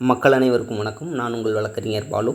மக்கள் அனைவருக்கும் வணக்கம். நான் உங்கள் வழக்கறிஞர் பாலு.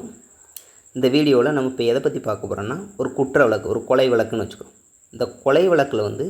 இந்த வீடியோவில் நம்ம இப்போ எதை பற்றி பார்க்க போகிறோன்னா ஒரு குற்ற வழக்கு ஒரு கொலை வழக்குன்னு வச்சுக்கிறோம் இந்த கொலை வழக்கில் வந்து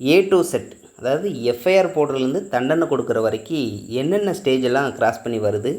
ஏ டு செட் அதாவது எஃப்ஐஆர் போடுறதுலேருந்து தண்டனை கொடுக்குற வரைக்கும் என்னென்ன ஸ்டேஜ் எல்லாம் கிராஸ் பண்ணி வருது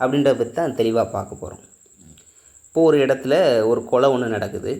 அப்படின்றத பற்றி தான் தெளிவாக பார்க்க போகிறோம் இப்போது ஒரு இடத்துல ஒரு கொலை ஒன்று நடக்குது.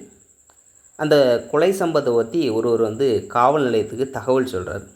அந்த கொலை சம்பத்தை பற்றி ஒருவர் வந்து காவல் நிலையத்துக்கு தகவல் சொல்கிறார்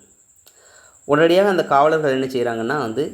உடனடியாக அந்த காவலர்கள் என்ன செய்கிறாங்கன்னா வந்து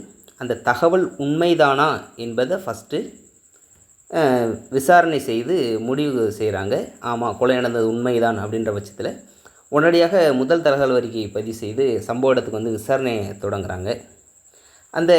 அந்த தகவல் உண்மைதானா என்பதை ஃபஸ்ட்டு விசாரணை செய்து முடிவு செய்கிறாங்க ஆமாம் கொலை நடந்தது உண்மைதான் அப்படின்ற பட்சத்தில் உடனடியாக முதல் தகவல் அறிக்கை பதிவு செய்து சம்பவ இடத்துக்கு வந்து விசாரணை தொடங்குறாங்க. அந்த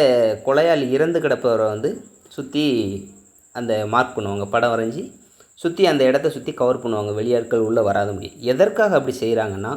கொலையால் இறந்து கிடப்பவரை வந்து சுற்றி அந்த மார்க் பண்ணுவாங்க படம் வரைஞ்சி சுற்றி அந்த இடத்த சுற்றி கவர் பண்ணுவாங்க வெளியாட்கள் உள்ளே வராத முடியும் எதற்காக அப்படி செய்கிறாங்கன்னா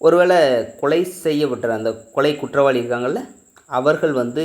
ஒருவேளை கொலை செய்யப்பட்ட அந்த கொலை குற்றவாளி இருக்காங்கள்ல அவர்கள் வந்து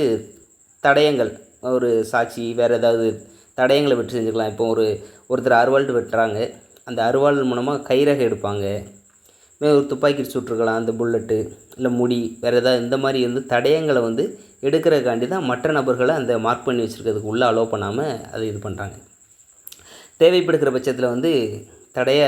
தடயங்கள் ஒரு சாட்சி வேறு ஏதாவது தடயங்களை வெற்றி செஞ்சுக்கலாம். இப்போ ஒரு ஒருத்தர் அருவாள் வெட்டுறாங்க. அந்த அருவாள் மூலமாக கைரகை எடுப்பாங்க. ஒரு துப்பாக்கி சுட்டுருக்கலாம் அந்த புல்லட்டு இல்லை முடி வேறு ஏதாவது இந்த மாதிரி வந்து தடயங்களை வந்து எடுக்கிறதுக்காண்டி தான் மற்ற நபர்களை அந்த மார்க் பண்ணி வச்சுருக்கிறதுக்கு உள்ளே அலோவ் பண்ணாமல் அதை இது பண்ணுறாங்க தேவைப்படுகிற பட்சத்தில் வந்து தடய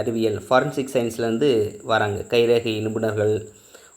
அறிவியல் ஃபாரன்சிக் சயின்ஸ்லேருந்து வராங்க. கைரேகை நிபுணர்கள்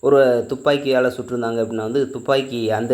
ஒரு துப்பாக்கியால் சுட்டிருந்தாங்க அப்படின்னா வந்து துப்பாக்கி அந்த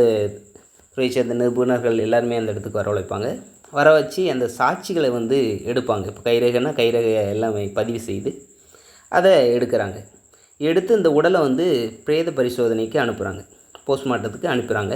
துறையை சேர்ந்த நிபுணர்கள் எல்லாருமே அந்த இடத்துக்கு வரவழைப்பாங்க. வர வச்சு அந்த சாட்சிகளை வந்து எடுப்பாங்க. இப்போ கைரேகைன்னா கைரேகையை எல்லாமே பதிவு செய்து அதை எடுக்கிறாங்க. எடுத்து இந்த உடலை வந்து பிரேத பரிசோதனைக்கு அனுப்புகிறாங்க போஸ்ட்மார்ட்டத்துக்கு அனுப்புகிறாங்க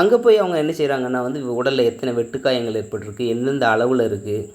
அங்கே போய் அவங்க என்ன செய்கிறாங்கன்னா வந்து உடலில் எத்தனை வெட்டுக்காயங்கள் ஏற்பட்டிருக்கு எந்தெந்த அளவில் இருக்குது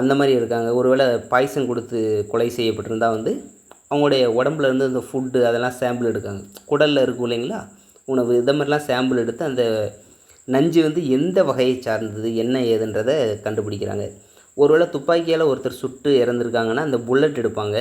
அந்த மாதிரி இருக்காங்க. ஒருவேளை பாய்சன் கொடுத்து கொலை செய்யப்பட்டிருந்தால் வந்து அவங்களுடைய உடம்புல இருந்து அந்த ஃபுட்டு அதெல்லாம் சாம்பிள் எடுக்காங்க. குடலில் இருக்கும் இல்லைங்களா? உணவு இதை மாதிரிலாம் சாம்பிள் எடுத்து அந்த நஞ்சு வந்து எந்த வகையை சார்ந்தது என்ன ஏதுன்றதை கண்டுபிடிக்கிறாங்க. ஒருவேளை துப்பாக்கியால் ஒருத்தர் சுட்டு இறந்துருக்காங்கன்னா அந்த புல்லட் எடுப்பாங்க.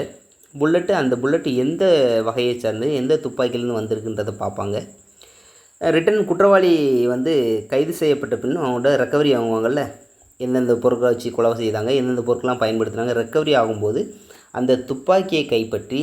புல்லட்டு அந்த புல்லட்டு எந்த வகையை சார்ந்து எந்த துப்பாக்கியிலேருந்து வந்திருக்குன்றதை பார்ப்பாங்க. ரிட்டன் குற்றவாளி வந்து கைது செய்யப்பட்ட பின்னும் அவங்களோட ரெக்கவரி ஆகுவாங்கள்ல எந்தெந்த பொருட்களை வச்சு கொலை செய்தாங்க எந்தெந்த பொருட்கள்லாம் பயன்படுத்தினாங்க ரெக்கவரி ஆகும்போது அந்த துப்பாக்கியை கைப்பற்றி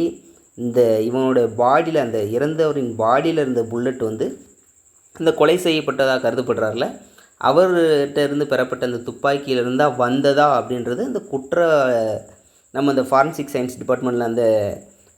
இந்த இவனோட பாடியில் அந்த இறந்தவரின் பாடியில் இருந்த புல்லட் வந்து இந்த கொலை செய்யப்பட்டதாக கருதப்படுறாருல. அவர்கிட்ட இருந்து பெறப்பட்ட அந்த துப்பாக்கியிலிருந்தா வந்ததா அப்படின்றது இந்த குற்ற நம்ம அந்த ஃபாரன்சிக் சயின்ஸ் டிபார்ட்மெண்ட்டில் அந்த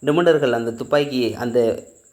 நிபுணர்கள் அந்த துப்பாக்கி அந்த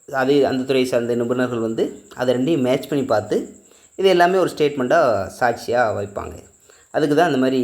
அதே அந்த துறையை சார்ந்த நிபுணர்கள் வந்து அதை ரெண்டையும் மேட்ச் பண்ணி பார்த்து இது எல்லாமே ஒரு ஸ்டேட்மெண்ட்டாக சாட்சியாக வைப்பாங்க. அதுக்கு தான் அந்த மாதிரி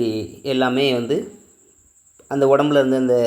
எல்லாமே வந்து அந்த உடம்புல இருந்து அந்த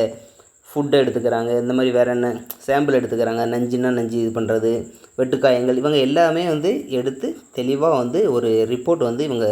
ஃபுட்டை எடுத்துக்கிறாங்க இந்த மாதிரி வேறு என்ன சாம்பிள் எடுத்துக்கிறாங்க நஞ்சுன்னா நஞ்சு இது பண்ணுறது வெட்டுக்காயங்கள் இவங்க எல்லாமே வந்து எடுத்து தெளிவாக வந்து ஒரு ரிப்போர்ட் வந்து இவங்க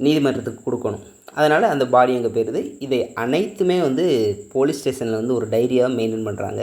நீதிமன்றத்துக்கு கொடுக்கணும். அதனால் அந்த பாடி எங்கே போயிடுது இதை அனைத்துமே வந்து போலீஸ் ஸ்டேஷனில் வந்து ஒரு டைரியாக மெயின்டைன் பண்ணுறாங்க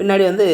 பின்னாடி வந்து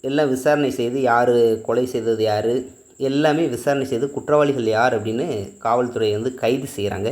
எல்லாம் விசாரணை செய்து யார் கொலை செய்தது யார் எல்லாமே விசாரணை செய்து குற்றவாளிகள் யார் அப்படின்னு காவல்துறை வந்து கைது செய்கிறாங்க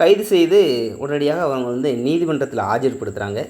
கைது செய்து உடனடியாக அவங்க வந்து நீதிமன்றத்தில் ஆஜர்படுத்துகிறாங்க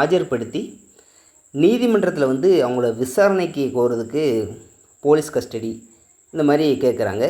ஆஜர்படுத்தி நீதிமன்றத்தில் வந்து அவங்கள விசாரணைக்கு கோருறதுக்கு போலீஸ் கஸ்டடி இந்த மாதிரி கேட்குறாங்க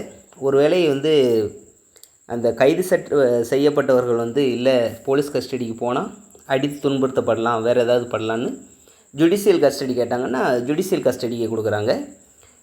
ஒருவேளை வந்து அந்த கைது சட் செய்யப்பட்டவர்கள் வந்து இல்லை போலீஸ் கஸ்டடிக்கு போனால் அடித்து துன்புறுத்தப்படலாம் வேறு ஏதாவது படலான்னு ஜுடிஷியல் கஸ்டடி கேட்டாங்கன்னா ஜுடிஷியல் கஸ்டடியை கொடுக்குறாங்க.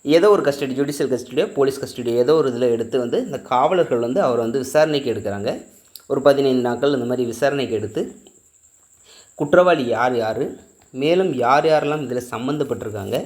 ஏதோ ஒரு கஸ்டடி ஜுடிஷியல் கஸ்டடியோ போலீஸ் கஸ்டடியோ ஏதோ ஒரு இதில் எடுத்து வந்து இந்த காவலர்கள் வந்து அவரை வந்து விசாரணைக்கு எடுக்கிறாங்க. ஒரு பதினைந்து நாட்கள் இந்த மாதிரி விசாரணைக்கு எடுத்து குற்றவாளி யார் யார் மேலும் யார் யாரெல்லாம் இதில் சம்மந்தப்பட்டிருக்காங்க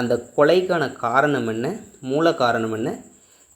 அந்த கொலைக்கான காரணம் என்ன மூல காரணம் என்ன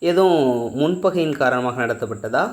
எதுவும் முன்பகையின் காரணமாக நடத்தப்பட்டதா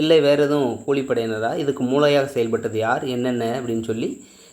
இல்லை வேறு எதுவும் கூலிப்படையினரா இதுக்கு மூளையாக செயல்பட்டது யார் என்னென்ன அப்படின்னு சொல்லி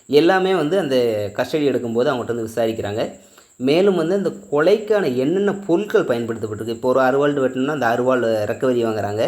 எல்லாமே வந்து அந்த கஸ்டடி எடுக்கும்போது அவங்கள்ட்ட வந்து விசாரிக்கிறாங்க. மேலும் வந்து அந்த கொலைக்கான என்னென்ன பொருட்கள் பயன்படுத்தப்பட்டிருக்கு இப்போ ஒரு அருவாள் வெட்டணும்னா அந்த அருவாள் ரெக்கவரி வாங்குறாங்க.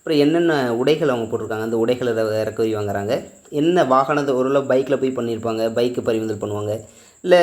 அப்புறம் என்னென்ன உடைகள் அவங்க போட்டிருக்காங்க? அந்த உடைகளை இறக்குறி வாங்குறாங்க? என்ன வாகனத்தை ஒரு பைக்கில் போய் பண்ணியிருப்பாங்க? பைக்கு பறிமுதல் பண்ணுவாங்க? இல்லை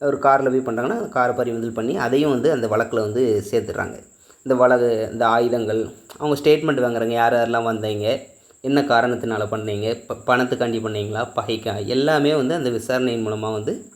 ஒரு காரில் போய் பண்ணுறாங்கன்னா காரை பறிமுதல் பண்ணி அதையும் வந்து அந்த வழக்கில் வந்து சேர்த்துடுறாங்க. இந்த வழக்கு இந்த ஆயுதங்கள் அவங்க ஸ்டேட்மெண்ட் வாங்குறாங்க. யார் யாரெல்லாம் வந்தீங்க? என்ன காரணத்தினால பண்ணீங்க? ப பணத்துக்காண்டி பண்ணீங்களா? பகைக்கா? எல்லாமே வந்து அந்த விசாரணையின் மூலமாக வந்து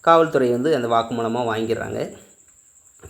காவல்துறை வந்து அந்த வாக்கு மூலமாக வாங்கிடுறாங்க.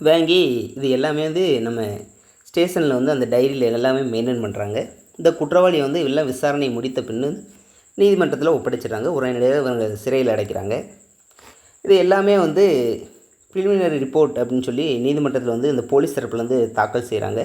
வாங்கி இது எல்லாமே வந்து நம்ம ஸ்டேஷனில் வந்து அந்த டைரியில் எல்லாமே மெயின்டைன் பண்ணுறாங்க இந்த குற்றவாளியை வந்து எல்லாம் விசாரணை முடித்த பின்னு நீதிமன்றத்தில் ஒப்படைச்சிடுறாங்க. உடனடியாக இவங்க சிறையில் அடைக்கிறாங்க. இது எல்லாமே வந்து ப்ரிலிமினரி ரிப்போர்ட் அப்படின்னு சொல்லி நீதிமன்றத்தில் வந்து இந்த போலீஸ் தரப்புலேருந்து தாக்கல் செய்கிறாங்க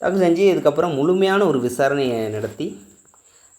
தாக்கல் செஞ்சு இதுக்கப்புறம் முழுமையான ஒரு விசாரணையை நடத்தி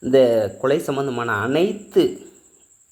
இந்த கொலை சம்பந்தமான அனைத்து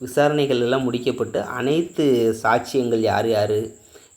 விசாரணைகள் எல்லாம் முடிக்கப்பட்டு அனைத்து சாட்சியங்கள் யார் யார்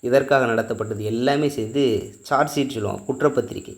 இதற்காக நடத்தப்பட்டது எல்லாமே சேர்த்து சார்ஜ் ஷீட் சொல்லுவோம் குற்றப்பத்திரிகை.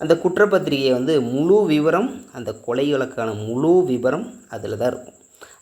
அந்த குற்றப்பத்திரிகையை வந்து முழு விவரம் அந்த கொலை வழக்கான முழு விவரம் அதில் தான் இருக்கும்.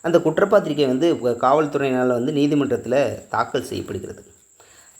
அந்த குற்றப்பத்திரிகை வந்து காவல்துறையினால் வந்து நீதிமன்றத்தில் தாக்கல் செய்யப்படுகிறது.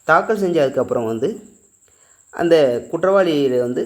தாக்கல் செஞ்சதுக்கப்புறம் வந்து அந்த குற்றவாளியில் வந்து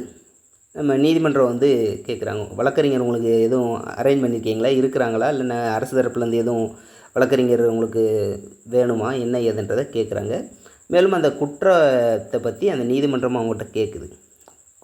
நம்ம நீதிமன்றம் வந்து கேட்குறாங்க வழக்கறிஞர் உங்களுக்கு எதுவும் அரேஞ்ச் பண்ணியிருக்கீங்களா இருக்கிறாங்களா? இல்லைன்னா அரசு தரப்புலேருந்து எதுவும் வழக்கறிஞர் உங்களுக்கு வேணுமா? என்ன ஏதுன்றதை கேட்குறாங்க மேலும் அந்த குற்றத்தை பற்றி அந்த நீதிமன்றம் அவங்ககிட்ட கேட்குது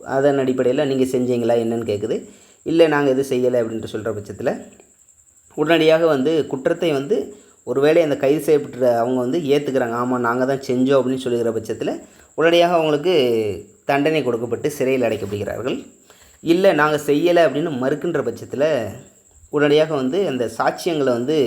அதன் அடிப்படையில் நீங்கள் செஞ்சீங்களா என்னன்னு கேட்குது இல்லை நாங்கள் எதுவும் செய்யலை அப்படின்ட்டு சொல்கிற பட்சத்தில் உடனடியாக வந்து குற்றத்தை வந்து ஒருவேளை அந்த கைது செய்யப்பட்ட அவங்க வந்து ஏற்றுக்கிறாங்க ஆமாம் நாங்கள் தான் செஞ்சோம் அப்படின்னு சொல்லுகிற பட்சத்தில் உடனடியாக அவங்களுக்கு தண்டனை கொடுக்கப்பட்டு சிறையில் அடைக்கப்படுகிறார்கள். இல்லை நாங்கள் செய்யலை அப்படின்னு மறுக்கின்ற பட்சத்தில் உடனடியாக வந்து அந்த சாட்சியங்களை வந்து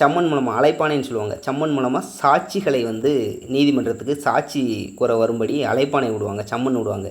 சம்மன் மூலமாக அழைப்பானைன்னு சொல்லுவாங்க. சம்மன் மூலமாக சாட்சிகளை வந்து நீதிமன்றத்துக்கு சாட்சி கூற வரும்படி அழைப்பானை விடுவாங்க சம்மன் விடுவாங்க.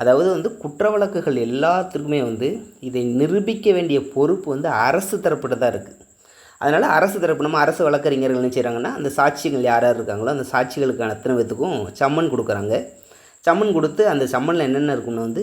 அதாவது வந்து குற்ற வழக்குகள் எல்லாத்துக்குமே வந்து இதை நிரூபிக்க வேண்டிய பொறுப்பு வந்து அரசு தரப்பிட்டு தான் இருக்குது அதனால் அரசு தரப்பு நம்ம அரசு வழக்கறிஞர்கள் என்ன செய்கிறாங்கன்னா அந்த சாட்சிகள் யார் யார் இருக்காங்களோ அந்த சாட்சிகளுக்கான அத்தனை பேத்துக்கும் சம்மன் கொடுக்குறாங்க. சம்மன் கொடுத்து அந்த சம்மனில் என்னென்ன இருக்குன்னு வந்து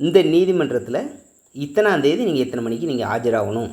இந்த நீதிமன்றத்தில் இத்தனாந்தேதி நீங்கள் இத்தனை மணிக்கு நீங்கள் ஆஜராகணும்?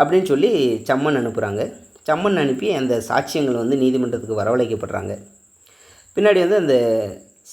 அப்படின்னு சொல்லி சம்மன் அனுப்புகிறாங்க சம்மன் அனுப்பி அந்த சாட்சியங்கள் வந்து நீதிமன்றத்துக்கு வரவழைக்கப்படுறாங்க. பின்னாடி வந்து அந்த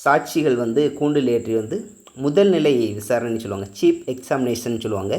சாட்சிகள் வந்து கூண்டில் ஏற்றி வந்து முதல் நிலை விசாரணைன்னு சொல்லுவாங்க. சீப் எக்ஸாமினேஷன் சொல்லுவாங்க.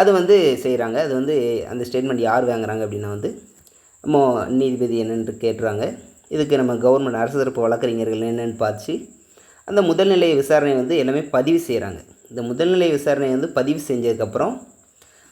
அது வந்து செய்கிறாங்க அது வந்து அந்த ஸ்டேட்மெண்ட் யார் வாங்குறாங்க அப்படின்னா வந்து மோ நீதிபதி என்னென்று கேட்டுறாங்க. இதுக்கு நம்ம கவர்மெண்ட் அரசு தரப்பு வழக்கறிஞர்கள் என்னென்னு பார்த்து அந்த முதல்நிலை விசாரணை வந்து எல்லாமே பதிவு செய்கிறாங்க இந்த முதல்நிலை விசாரணை வந்து பதிவு செஞ்சதுக்கப்புறம்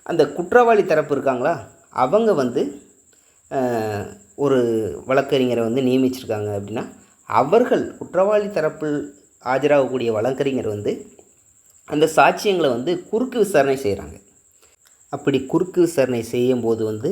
அந்த குற்றவாளி தரப்பு இருக்காங்களா? அவங்க வந்து ஒரு வழக்கறிஞரை வந்து நியமிச்சிருக்காங்க அப்படின்னா அவர்கள் குற்றவாளி தரப்பில் ஆஜராகக்கூடிய வழக்கறிஞர் வந்து அந்த சாட்சியங்களை வந்து குறுக்கு விசாரணை செய்கிறாங்க அப்படி குறுக்கு விசாரணை செய்யும்போது வந்து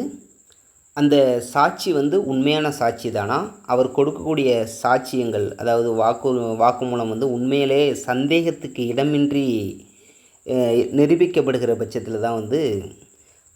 அந்த சாட்சி வந்து உண்மையான சாட்சி தானா? அவர் கொடுக்கக்கூடிய சாட்சியங்கள் அதாவது வாக்கு வாக்குமூலம் வந்து உண்மையிலே சந்தேகத்துக்கு இடமின்றி நிரூபிக்கப்படுகிற பட்சத்தில் தான் வந்து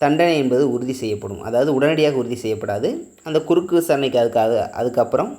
தண்டனை என்பது உறுதி செய்யப்படும். அதாவது உடனடியாக உறுதி செய்யப்படாது. அந்த குறுக்கு விசாரணைக்கு அதுக்காக அதுக்கப்புறம்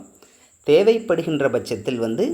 தேவைப்படுகின்ற பட்சத்தில் வந்து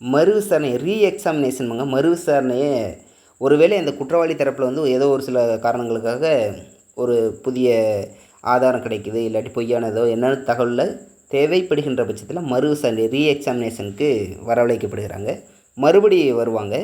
மறு விசாரணை ரீ எக்ஸாமினேஷன் மறு விசாரணையை ஒருவேளை அந்த குற்றவாளி தரப்பில் வந்து ஏதோ ஒரு சில காரணங்களுக்காக ஒரு புதிய ஆதாரம் கிடைக்குது இல்லாட்டி பொய்யானதோ என்னென்ன தகவலில் தேவைப்படுகின்ற பட்சத்தில் மறு விசாரணை ரீ எக்ஸாமினேஷனுக்கு வரவழைக்கப்படுகிறாங்க. மறுபடி வருவாங்க.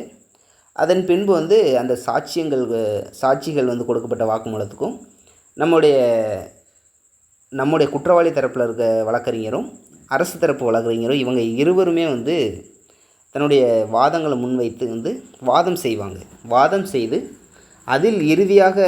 அதன் பின்பு வந்து அந்த சாட்சியங்கள் சாட்சிகள் வந்து கொடுக்கப்பட்ட வாக்குமூலத்துக்கும் நம்முடைய நம்முடைய குற்றவாளி தரப்பில் இருக்க வழக்கறிஞரும் அரசு தரப்பு வழக்கறிஞரும் இவங்க இருவருமே வந்து தன்னுடைய வாதங்களை முன்வைத்து வந்து வாதம் செய்வாங்க. வாதம் செய்து அதில் இறுதியாக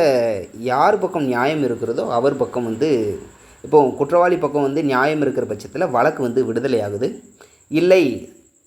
யார் பக்கம் நியாயம் இருக்கிறதோ அவர் பக்கம் வந்து இப்போது குற்றவாளி பக்கம் வந்து நியாயம் இருக்கிற பட்சத்தில் வழக்கு வந்து விடுதலை ஆகுது இல்லை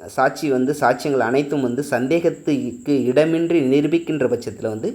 சாட்சி வந்து சாட்சியங்கள் அனைத்தும் வந்து சந்தேகத்துக்கு இடமின்றி நிரூபிக்கின்ற பட்சத்தில் வந்து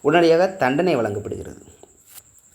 உடனடியாக தண்டனை வழங்கப்படுகிறது.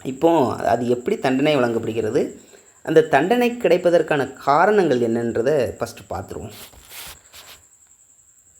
இப்போ அது எப்படி தண்டனை வழங்கப்படுகிறது? அந்த தண்டனை கிடைப்பதற்கான காரணங்கள் என்னன்றதை ஃபஸ்ட்டு பார்த்துருவோம்.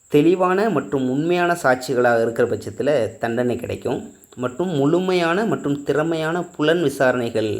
தெளிவான மற்றும் உண்மையான சாட்சிகளாக இருக்கிற பட்சத்தில் தண்டனை கிடைக்கும். மற்றும் முழுமையான மற்றும் திறமையான புலன் விசாரணைகள்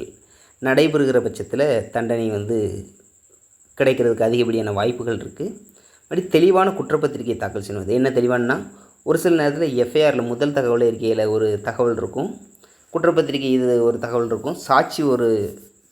நடைபெறுகிற பட்சத்தில் தண்டனை வந்து கிடைக்கிறதுக்கு அதிகப்படியான வாய்ப்புகள் இருக்குது அப்படி தெளிவான குற்றப்பத்திரிகை தாக்கல் செய்வது. என்ன தெளிவானா ஒரு சில நேரத்தில் எஃப்ஐஆரில் முதல் தகவல் அறிக்கையில் ஒரு தகவல் இருக்கும். குற்றப்பத்திரிகை இது ஒரு தகவல் இருக்கும். சாட்சி ஒரு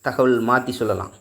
தகவல் மாற்றி சொல்லலாம்.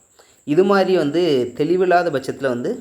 இது மாதிரி வந்து தெளிவில்லாத பட்சத்தில் வந்து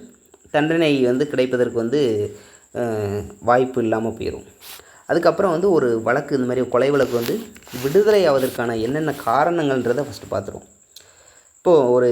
தண்டனை வந்து கிடைப்பதற்கு வந்து வாய்ப்பு இல்லாமல் போயிடும் அதுக்கப்புறம் வந்து ஒரு வழக்கு இந்த மாதிரி கொலை வழக்கு வந்து விடுதலை ஆவதற்கான என்னென்ன காரணங்கள்ன்றதை ஃபஸ்ட்டு பார்த்துருவோம் இப்போது ஒரு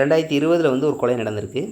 ரெண்டாயிரத்தி இருபதில் வந்து ஒரு கொலை நடந்திருக்கு.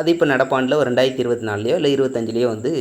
அது இப்போ நடப்பாண்டில் ஒரு ரெண்டாயிரத்தி இருபத்தி நாலுலையோ இல்லை இருபத்தஞ்சிலையோ வந்து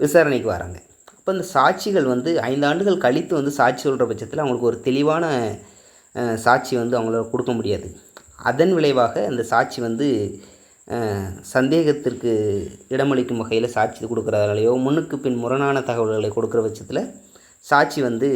விசாரணைக்கு வராங்க. அப்போ இந்த சாட்சிகள் வந்து ஐந்து ஆண்டுகள் கழித்து வந்து சாட்சி சொல்கிற பட்சத்தில் அவங்களுக்கு ஒரு தெளிவான சாட்சி வந்து அவங்களால கொடுக்க முடியாது. அதன் விளைவாக அந்த சாட்சி வந்து சந்தேகத்திற்கு இடமளிக்கும் வகையில் சாட்சி கொடுக்குறதாலையோ முன்னுக்கு பின் முரணான தகவல்களை கொடுக்குற பட்சத்தில் சாட்சி வந்து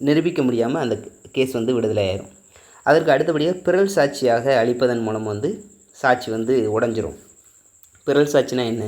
நிரூபிக்க முடியாமல் அந்த கேஸ் வந்து விடுதலை ஆயிரும் அதற்கு அடுத்தபடியாக பிறல் சாட்சியாக அளிப்பதன் மூலம் வந்து சாட்சி வந்து உடஞ்சிரும். பிறல் சாட்சினா என்ன?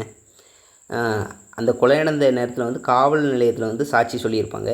அந்த கொலை நடந்த நேரத்தில் வந்து காவல் நிலையத்தில் வந்து சாட்சி சொல்லியிருப்பாங்க.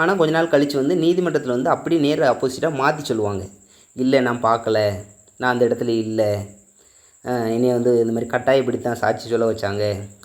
ஆனால் கொஞ்ச நாள் கழித்து வந்து நீதிமன்றத்தில் வந்து அப்படி நேர ஆப்போசிட்டாக மாற்றி சொல்லுவாங்க. இல்லை நான் பார்க்கல நான் அந்த இடத்துல இல்லை. என்னைய வந்து இந்த மாதிரி கட்டாயப்படி தான் சாட்சி சொல்ல வச்சாங்க.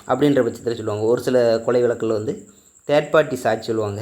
அப்படின்ற பட்சத்தில் சொல்லுவாங்க. ஒரு சில கொலை வழக்கில் வந்து தேர்ட் பார்ட்டி சாட்சி சொல்லுவாங்க.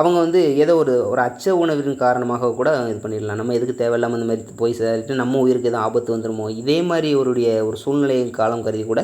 அவங்க வந்து ஏதோ ஒரு ஒரு அச்ச உணவின் காரணமாக கூட இது பண்ணிடலாம். நம்ம எதுக்கு தேவையில்லாமல் இந்த மாதிரி போய் சேரிட்டு நம்ம உயிருக்கு எதுவும் ஆபத்து வந்துடுமோ இதே மாதிரி ஒருடைய ஒரு சூழ்நிலையின் காலம் கருதி கூட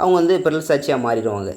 அவங்க வந்து பிறல் சாட்சியாக மாறிடுவாங்க.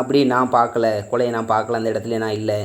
அப்படி நான் பார்க்கல கொலையை நான் பார்க்கல அந்த இடத்துல நான் இல்லை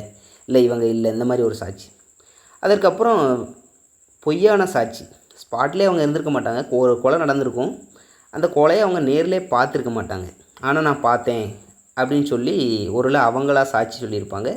இல்லை இவங்க இல்லை இந்த மாதிரி ஒரு சாட்சி. அதற்கப்புறம் பொய்யான சாட்சி. ஸ்பாட்லேயே அவங்க இருந்திருக்க மாட்டாங்க. ஒரு கொலை நடந்திருக்கும். அந்த கொலையை அவங்க நேரிலே பார்த்துருக்க மாட்டாங்க. ஆனால் நான் பார்த்தேன் அப்படின்னு சொல்லி ஒருவேளை அவங்களா சாட்சி சொல்லியிருப்பாங்க.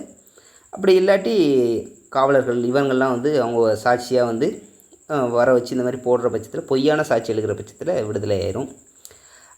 அப்படி இல்லாட்டி காவலர்கள் இவங்கள்லாம் வந்து அவங்க சாட்சியாக வந்து வர வச்சு இந்த மாதிரி போடுற பட்சத்தில் பொய்யான சாட்சி எழுகிற பட்சத்தில் விடுதலை ஆயிரும்.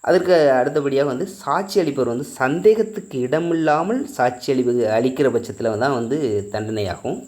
அதற்கு அடுத்தபடியாக வந்து சாட்சி அளிப்பவர் வந்து சந்தேகத்துக்கு இடமில்லாமல் சாட்சி அளிப்பு அளிக்கிற பட்சத்தில் தான் வந்து தண்டனையாகும்.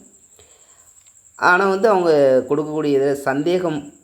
ஆனால் வந்து அவங்க கொடுக்கக்கூடிய இதை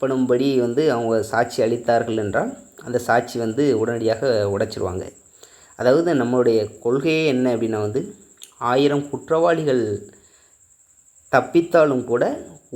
பண்ணும்படி வந்து அவங்க சாட்சி அளித்தார்கள் என்றால் அந்த சாட்சி வந்து உடனடியாக உடைச்சிருவாங்க. அதாவது நம்மளுடைய கொள்கையே என்ன அப்படின்னா வந்து ஆயிரம் குற்றவாளிகள் தப்பித்தாலும் கூட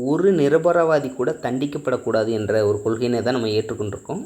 ஒரு நிரபராவாதி கூட தண்டிக்கப்படக்கூடாது என்ற ஒரு கொள்கையினை தான் நம்ம ஏற்றுக்கொண்டிருக்கோம்.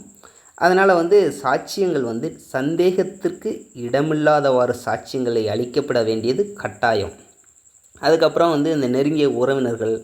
அதனால் வந்து சாட்சியங்கள் வந்து சந்தேகத்திற்கு இடமில்லாதவாறு சாட்சியங்களை அளிக்கப்பட வேண்டியது கட்டாயம். அதுக்கப்புறம் வந்து இந்த நெருங்கிய உறவினர்கள்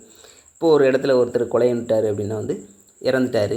இப்போது ஒரு இடத்துல ஒருத்தர் கொலையிட்டார் அப்படின்னா வந்து இறந்துட்டார்.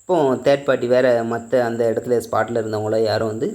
இப்போது தேர்ட் பார்ட்டி வேறு மற்ற அந்த இடத்துல ஸ்பாட்டில் இருந்தவங்கள யாரும் வந்து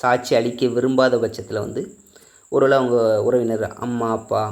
சாட்சி அளிக்க விரும்பாத பட்சத்தில் வந்து ஒருவேளை அவங்க உறவினர் அம்மா அப்பா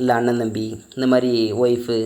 இல்லை அண்ணன் தம்பி இந்த மாதிரி ஒய்ஃபு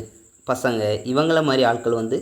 பசங்க இவங்கள மாதிரி ஆட்கள் வந்து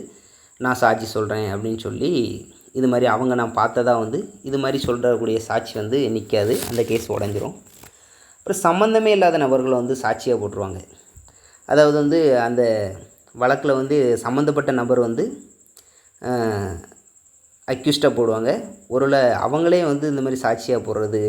நான் சாட்சி சொல்கிறேன் அப்படின்னு சொல்லி இது மாதிரி அவங்க நான் பார்த்ததா வந்து இது மாதிரி சொல்கிறக்கூடிய சாட்சி வந்து நிற்காது அந்த கேஸ் உடஞ்சிரும். அப்புறம் சம்மந்தமே இல்லாத நபர்களை வந்து சாட்சியாக போட்டுருவாங்க. அதாவது வந்து அந்த வழக்கில் வந்து சம்மந்தப்பட்ட நபர் வந்து அக்யூஸ்டாக போடுவாங்க. ஒருவேளை அவங்களே வந்து இந்த மாதிரி சாட்சியாக போடுறது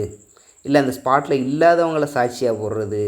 இல்லை அந்த ஸ்பாட்டில் இல்லாதவங்கள சாட்சியாக போடுறது.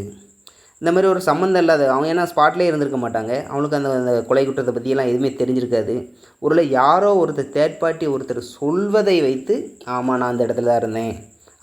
இந்த மாதிரி ஒரு சம்மந்தம் இல்லாத அவங்க ஏன்னா ஸ்பாட்லேயே இருந்திருக்க மாட்டாங்க. அவனுக்கு அந்த அந்த கொலை குற்றத்தை பற்றியெல்லாம் எதுவுமே தெரிஞ்சிருக்காது. ஒருவேளை யாரோ ஒருத்தர் தேர்ட் பார்ட்டி ஒருத்தர் சொல்வதை வைத்து ஆமாம் நான் அந்த இடத்துல தான் இருந்தேன்.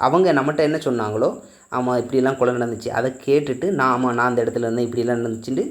அவங்க நம்மகிட்ட என்ன சொன்னாங்களோ ஆமாம் இப்படிலாம் கொலை நடந்துச்சு. அதை கேட்டுட்டு நான் ஆமாம் நான் அந்த இடத்துல இருந்தேன் இப்படிலாம் நடந்துச்சுட்டு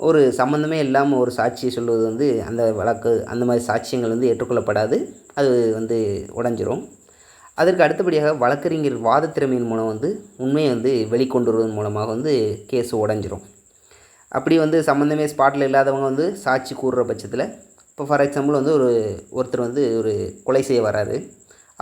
ஒரு சம்மந்தமே இல்லாமல் ஒரு சாட்சியை சொல்வது வந்து அந்த வழக்கு அந்த மாதிரி சாட்சியங்கள் வந்து ஏற்றுக்கொள்ளப்படாது. அது வந்து உடஞ்சிரும். அதற்கு அடுத்தபடியாக வழக்கறிஞர் வாதத்திறமையின் மூலம் வந்து உண்மையை வந்து வெளிக்கொண்டு வருவதன் மூலமாக வந்து கேஸ் உடஞ்சிரும். அப்படி வந்து சம்மந்தமே ஸ்பாட்டில் இல்லாதவங்க வந்து சாட்சி கூறுற பட்சத்தில் இப்போ ஃபார் எக்ஸாம்பிள் வந்து ஒரு ஒருத்தர் வந்து ஒரு கொலை செய்ய வராரு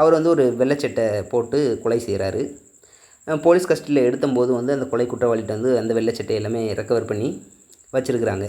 அவர் வந்து ஒரு வெள்ளைச்சட்டை போட்டு கொலை செய்கிறாரு போலீஸ் கஸ்டடியில் எடுத்தபோது வந்து அந்த கொலை குற்றவாளிகிட்ட வந்து அந்த வெள்ளைச்சட்டை எல்லாமே ரெக்கவர் பண்ணி வச்சுருக்குறாங்க.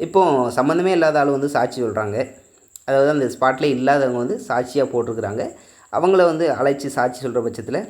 இப்போது சம்மந்தமே இல்லாத ஆள் வந்து சாட்சி சொல்கிறாங்க அதாவது அந்த ஸ்பாட்லேயே இல்லாதவங்க வந்து சாட்சியாக போட்டிருக்கிறாங்க. அவங்கள வந்து அழைச்சி சாட்சி சொல்கிற பட்சத்தில்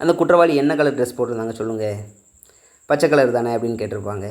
அந்த குற்றவாளி என்ன கலர் ட்ரெஸ் போட்டிருந்தாங்க சொல்லுங்கள் பச்சை கலர் தானே அப்படின்னு கேட்டிருப்பாங்க.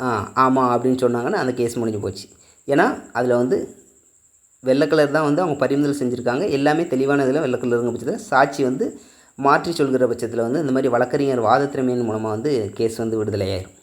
ஆ ஆமாம் அப்படின்னு சொன்னாங்கன்னா அந்த கேஸ் முடிஞ்சு போச்சு. ஏன்னா அதில் வந்து வெள்ளை கலர் தான் வந்து அவங்க பறிமுதல் செஞ்சுருக்காங்க. எல்லாமே தெளிவான இதில் வெள்ளை கலருங்க பட்சத்தில் சாட்சி வந்து மாற்றி சொல்கிற பட்சத்தில் வந்து இந்த மாதிரி வழக்கறிஞர் வாதத்திறமையின் மூலமாக வந்து கேஸ் வந்து விடுதலையாயிரும்.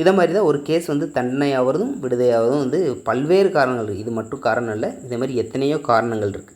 இதை மாதிரி தான் ஒரு கேஸ் வந்து தண்டனையாகிறதும் விடுதலையாகிறதும் வந்து பல்வேறு காரணங்கள் இருக்குது இது மட்டும் காரணம் இல்லை இதே மாதிரி எத்தனையோ காரணங்கள் இருக்குது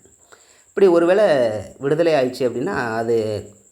இப்படி ஒருவேளை விடுதலை ஆயிடுச்சு அப்படின்னா அது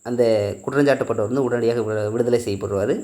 அந்த குற்றஞ்சாட்டப்பட்டவர் வந்து உடனடியாக விடுதலை செய்யப்படுவார்.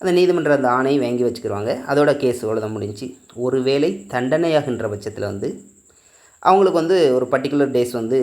அந்த நீதிமன்ற அந்த ஆணையை வாங்கி வச்சுக்கிடுவாங்க அதோட கேஸ் தான் முடிஞ்சு ஒருவேளை தண்டனையாகின்ற பட்சத்தில் வந்து அவங்களுக்கு வந்து ஒரு பர்டிகுலர் டேஸ் வந்து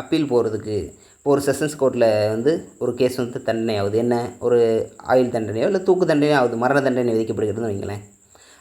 அப்பீல் போகிறதுக்கு இப்போ ஒரு செஷன்ஸ் கோர்ட்டில் வந்து ஒரு கேஸ் வந்து தண்டனை ஆகுது என்ன? ஒரு ஆயுள் தண்டனையோ இல்லை தூக்கு தண்டனையோ ஆகுது. மரண தண்டனை விதிக்கப்படுகிறதுன்னு வைங்களேன்.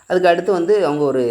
அதுக்கு அடுத்து வந்து அவங்க ஒரு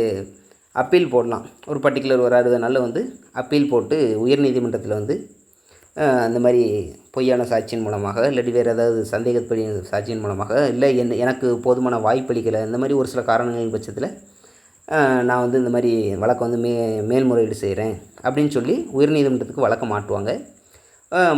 அப்பீல் போடலாம். ஒரு பர்டிகுலர் ஒரு அறுபது நாளில் வந்து அப்பீல் போட்டு உயர்நீதிமன்றத்தில் வந்து அந்த மாதிரி பொய்யான சாட்சியின் மூலமாக இல்லாட்டி வேறு ஏதாவது சந்தேகப்படி சாட்சியின் மூலமாக இல்லை என்ன எனக்கு போதுமான வாய்ப்பளிக்கலை இந்த மாதிரி ஒரு சில காரணங்களின் பட்சத்தில் நான் வந்து இந்த மாதிரி வழக்கை வந்து மே மேல்முறையீடு செய்கிறேன் அப்படின்னு சொல்லி உயர்நீதிமன்றத்துக்கு வழக்கம் மாட்டுவாங்க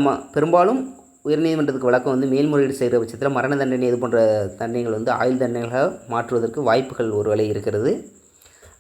ம பெரும்பாலும் உயர்நீதிமன்றத்துக்கு வழக்கம் வந்து மேல்முறையீடு செய்கிற பட்சத்தில் மரண தண்டனை இது போன்ற தண்டனைகள் வந்து ஆயுள் தண்டனைகளாக மாற்றுவதற்கு வாய்ப்புகள் ஒருவேளை இருக்கிறது.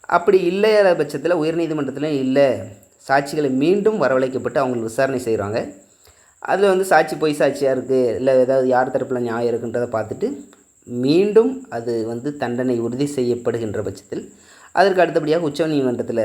அப்படி இல்லையாத பட்சத்தில் உயர்நீதிமன்றத்தில் இல்லை. சாட்சிகளை மீண்டும் வரவழைக்கப்பட்டு அவங்களுக்கு விசாரணை செய்கிறாங்க அதில் வந்து சாட்சி பொய் சாட்சியாக இருக்குது இல்லை ஏதாவது யார் தரப்பில் நியாயம் இருக்குன்றதை பார்த்துட்டு மீண்டும் அது வந்து தண்டனை உறுதி செய்யப்படுகின்ற பட்சத்தில் அதற்கு அடுத்தபடியாக உச்ச நீதிமன்றத்தில்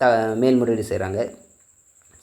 த மேல்முறையீடு செய்கிறாங்க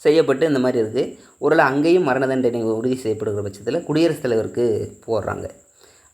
செய்யப்பட்டு இந்த மாதிரி இருக்குது ஒருவேளை அங்கேயும் மரண தண்டனை உறுதி செய்யப்படுகிற பட்சத்தில் குடியரசுத் தலைவருக்கு போடுறாங்க.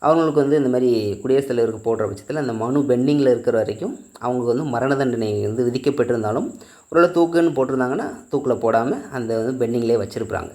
அவங்களுக்கு வந்து இந்த மாதிரி குடியரசுத் தலைவருக்கு போடுற பட்சத்தில் அந்த மனு பெண்டிங்கில் இருக்கிற வரைக்கும் அவங்களுக்கு வந்து மரண தண்டனை வந்து விதிக்கப்பட்டிருந்தாலும் ஒருவேளை தூக்குன்னு போட்டிருந்தாங்கன்னா தூக்கில் போடாமல் அந்த வந்து பெண்டிங்லேயே வச்சுருப்பாங்க.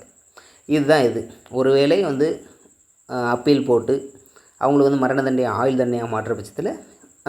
இதுதான் இது. ஒருவேளை வந்து அப்பீல் போட்டு அவங்களுக்கு வந்து மரண தண்டனை ஆயுள் தண்டனையாக மாற்றுற பட்சத்தில்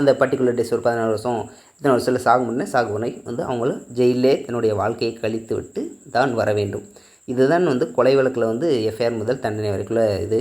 அந்த பர்டிகுலர் டேஸ் ஒரு பதினாறு வருஷம் இத்தனை வருஷத்தில் சாகு முன்னே சாகு முறை வந்து அவங்கள ஜெயிலே தன்னுடைய வாழ்க்கையை கழித்து விட்டு தான் வர வேண்டும். இதுதான் வந்து கொலை வழக்கில் வந்து எஃப்ஐஆர் முதல் தண்டனை வரைக்குள்ள இது.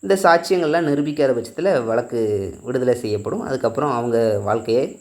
இந்த சாட்சியங்கள்லாம் நிரூபிக்காத பட்சத்தில் வழக்கு விடுதலை செய்யப்படும். அதுக்கப்புறம் அவங்க வாழ்க்கையை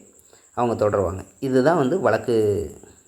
அவங்க தொடருவாங்க. இதுதான் வந்து வழக்கு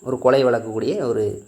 ஒரு கொலை வழக்கு கூடிய ஒரு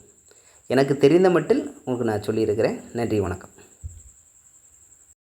எனக்கு தெரிந்த மட்டில் உங்களுக்கு நான் சொல்லியிருக்கிறேன். நன்றி வணக்கம்.